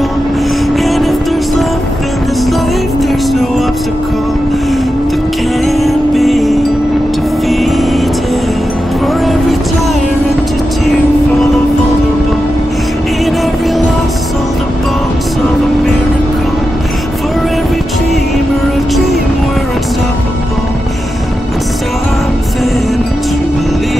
And if there's love in this life, there's no obstacle.